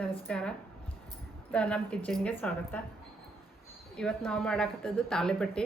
ನಮಸ್ಕಾರ. ನಮ್ಮ ಕಿಚನ್ಗೆ ಸ್ವಾಗತ. ಇವತ್ತು ನಾವು ಮಾಡಾಕತ್ತದ್ದು ತಾಲಿಪಟ್ಟಿ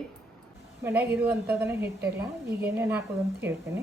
ಮನೆಯಾಗ ಇರುವಂಥದ್ದನ್ನು ಹಿಟ್ಟೆಲ್ಲ, ಈಗ ಏನೇನು ಹಾಕೋದು ಅಂತ ಹೇಳ್ತೀನಿ.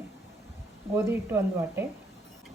ಗೋಧಿ ಹಿಟ್ಟು ಒಂದು ವಾಟೆ,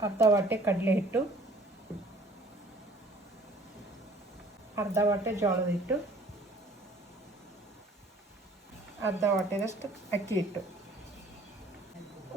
ಅರ್ಧ ವಾಟೆ ಕಡಲೆ ಹಿಟ್ಟು, ಅರ್ಧ ವಾಟೆ ಜೋಳದ ಹಿಟ್ಟು, ಅರ್ಧ ವಾಟೆದಷ್ಟು ಅಕ್ಕಿ ಹಿಟ್ಟು,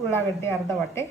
ಉಳ್ಳಾಗಡ್ಡೆ ಅರ್ಧ ವಾಟೆ.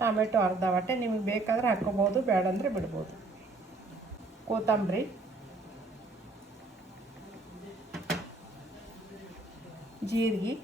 ಟೊಮೆಟೊ ಅರ್ಧ ಬಟ್ಟೆ ನಿಮಗೆ ಬೇಕಾದರೆ ಹಾಕ್ಕೋಬೋದು ಬೇಡಂದರೆ ಬಿಡ್ಬೋದು. ಕೊತ್ತಂಬರಿ. ಜೀರಿಗೆ.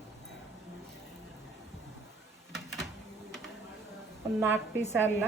ಒಂದು ನಾಲ್ಕು ಪೀಸ್ ಅಲ್ಲ.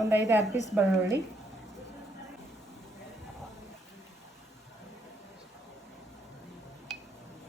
ಒಂದು ಐದಾರು ಪೀಸ್ ಬೆಳ್ಳುಳ್ಳಿ.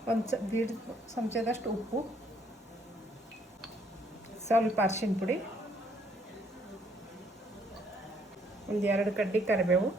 ಒಂದು ಚ, ದೀಡ್ ಚಮಚದಷ್ಟು ಉಪ್ಪು, ಸ್ವಲ್ಪ ಅರಿಶಿನ ಪುಡಿ, ಒಂದು ಎರಡು ಕಡ್ಡಿ ಕರಿಬೇವು.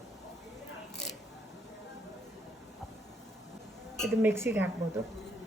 ಇದು ಮಿಕ್ಸಿಗೆ ಹಾಕ್ಬೋದು.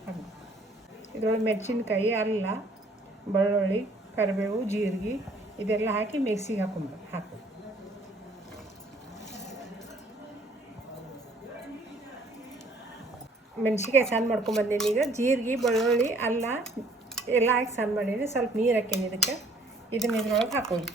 ಹಾಕ್ಬೋದು. ಇದ್ರೊಳಗೆ ಮೆಣಸಿನ್ಕಾಯಿ, ಅಲ್ಲ, ಬೆಳ್ಳುಳ್ಳಿ, ಕರಿಬೇವು, ಜೀರಿಗೆ, ಇದೆಲ್ಲ ಹಾಕಿ ಮಿಕ್ಸಿಗೆ ಹಾಕೊಂಬೋದು. ಹಾಕು ಮೆಣಸಿನ್ಕಾಯಿ ಸಣ್ಣ ಮಾಡ್ಕೊಂಬಂದೀನಿ ಈಗ. ಜೀರಿಗೆ, ಬೆಳ್ಳುಳ್ಳಿ, ಅಲ್ಲ ಎಲ್ಲ ಹಾಕಿ ಸಣ್ಣ ಮಾಡೀನಿ. ಸ್ವಲ್ಪ ನೀರು ಹಾಕೀನಿ ಇದಕ್ಕೆ. ಇದನ್ನ ಇದ್ರೊಳಗೆ ಹಾಕೋದು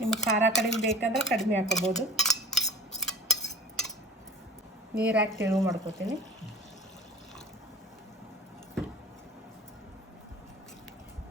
ನಿಮ್ಗೆ ಖಾರ ಕಡಿಮೆ ಬೇಕಂದ್ರೆ ಕಡಿಮೆ ಹಾಕೋಬೋದು. ನೀರು ಹಾಕಿ ತಿಳುವು ಮಾಡ್ಕೋತೀನಿ.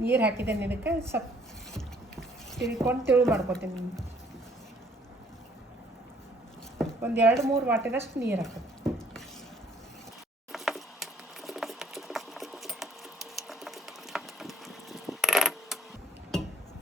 ನೀರು ಹಾಕಿದ್ದೇನೆ ಇದಕ್ಕೆ. ಸ್ವಲ್ಪ ತಿಳ್ಕೊಂಡು ತೆಳು ಮಾಡ್ಕೋತೀನಿ. ಒಂದು ಎರಡು ಮೂರು ವಾಟಿದಷ್ಟು ನೀರು ಹಾಕೋದು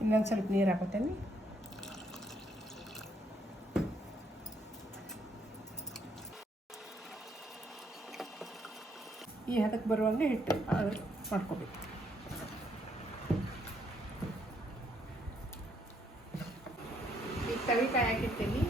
ಇನ್ನೊಂದು ಸ್ವಲ್ಪ ನೀರು ಹಾಕೋತೇನೆ. ಈ ಹದಕ್ಕೆ ಬರುವಂಗೆ ಹಿಟ್ಟು ಅದು ಮಾಡ್ಕೋಬೇಕು. ಈಗ ತವಿಕಾಯಿ ಹಾಕಿರ್ತೀನಿ.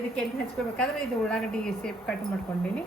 ಇದಕ್ಕೆ ಎಣ್ಣೆ ಹಚ್ಕೋಬೇಕಾದ್ರೆ ಇದು ಉಳ್ಳಾಗಡ್ಡಿ ಸೇಪ್ ಕಟ್ ಮಾಡ್ಕೊಂಡೀನಿ.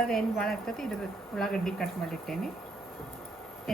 ಆದರೆ ಎಣ್ಣೆ ಭಾಳ ಆಗ್ತೈತಿ ಇದ್ರ ಉಳ್ಳಾಗಡ್ಡಿ ಕಟ್ ಮಾಡಿಟ್ಟೇನಿ.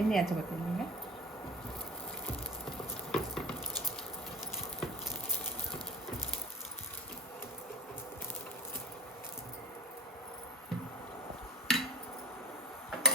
ಎಣ್ಣೆ ಹಚ್ಕೋತೀನಿ ನಿಮಗೆ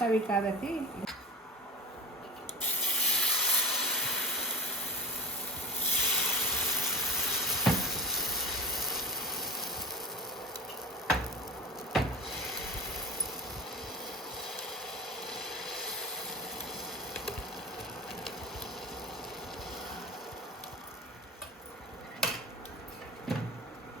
ತವಿ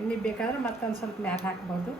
ಎಣ್ಣೆ ಬೇಕಾದರೆ ಮತ್ತೊಂದು ಸ್ವಲ್ಪ ಮ್ಯಾಲೆ ಹಾಕ್ಬೋದು.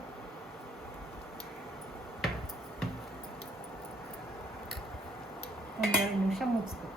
ಒಂದೆರಡು ನಿಮಿಷ ಮುಗಿಸ್ಬೇಕು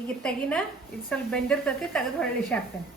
ಈಗ ತೆಗಿನ, ಇದು ಸ್ವಲ್ಪ ಬೆಂದಿರ್ತೈತಿ, ತೆಗೆದು ಹೊಳ್ಳಿ ಹಾಕ್ತೇನೆ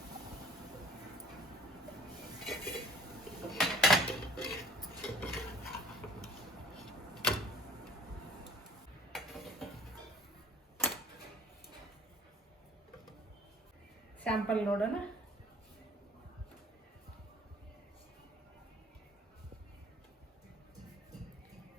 ಸ್ಯಾಂಪಲ್ ನೋಡೋಣ.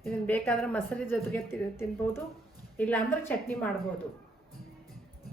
ಇದನ್ನು ಬೇಕಾದ್ರೆ ಮಸಾಲೆ ಜೊತೆಗೆ ತಿನ್ಬೋದು, ಇಲ್ಲಾಂದ್ರೆ ಚಟ್ನಿ ಮಾಡ್ಬೋದು.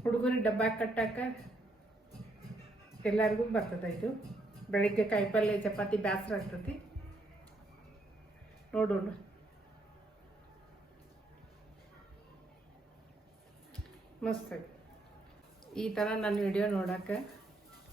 ಹುಡುಗರಿಗೆ ಡಬ್ಬ ಕಟ್ಟಾಕ ಎಲ್ಲರಿಗೂ ಬರ್ತದೆ ಇದು. ಬೆಳಿಗ್ಗೆ ಕಾಯಿಪಲ್ಯ ಚಪಾತಿ ಬೇಸರ ಆಗ್ತತಿ. ನೋಡೋಣ. ಮಸ್ತ್ ಈ ಥರ ನನ್ನ ವಿಡಿಯೋ ನೋಡೋಕ್ಕೆ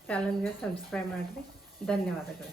ಚಾನಲ್ಗೆ ಸಬ್ಸ್ಕ್ರೈಬ್ ಮಾಡಿರಿ. ಧನ್ಯವಾದಗಳು.